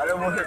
আরে মনে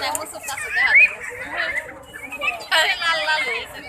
মানে মুসুক কাছে দেখা যায় আরে লাল লাল হয়েছে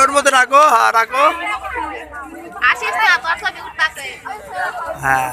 ওর মধ্যে রাখো হ্যাঁ রাখো। আসিস না তোর ছবি উঠতাছে হ্যাঁ।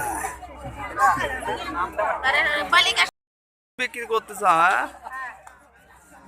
বিক্রি করতেছ হ্যাঁ?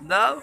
দাও।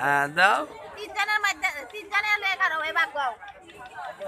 হ্যাঁ দাও। তিনজনের মধ্যে তিনজনের লয়ে খারো এই বাগ গাও।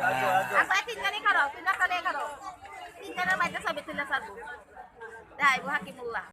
হ্যাঁ। আবার তিনজনই খারো তিনটা লয়ে খারো। তিনজনের মধ্যে ছবি তুলে ছাড়বো। যাই হাকিমুল্লাহ।